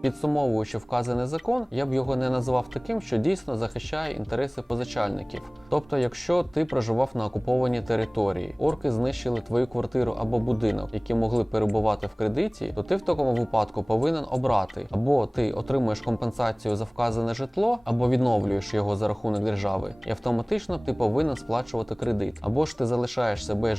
Підсумовуючи вказаний закон, я б його не називав таким, що дійсно захищає інтереси позичальників. Тобто, якщо ти проживав на окупованій території, орки знищили твою квартиру або будинок, які могли перебувати в кредиті, то ти в такому випадку повинен обрати або ти отримуєш компенсацію за вказане житло, або відновлюєш його за рахунок держави, і автоматично ти повинен сплачувати кредит, або ж ти залишаєшся без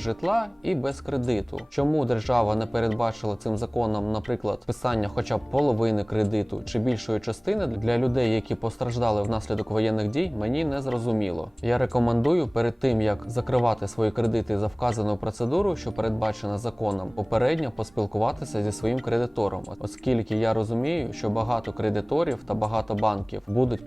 житла і без кредиту. Чому держава не передбачила цим законом, наприклад, писання хоча б половини кредиту чи більшої частини для людей, які постраждали внаслідок воєнних дій, мені не зрозуміло. Я рекомендую перед тим як закривати свої кредити за вказану процедуру, що передбачена законом, попередньо поспілкуватися зі своїм кредитором, оскільки я розумію, що багато кредиторів та багато банків будуть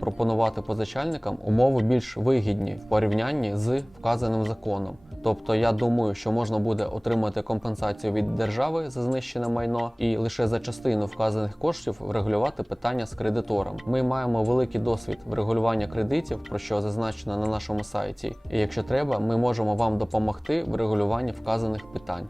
пропонувати позичальникам умови більш вигідні в порівнянні з вказаним законом. Тобто я думаю, що можна буде отримати компенсацію від держави за знищене майно і лише за частину вказаних коштів врегулювати питання з кредитором. Ми маємо великий досвід врегулювання кредитів, про що зазначено на нашому сайті. І якщо треба, ми можемо вам допомогти в регулюванні вказаних питань.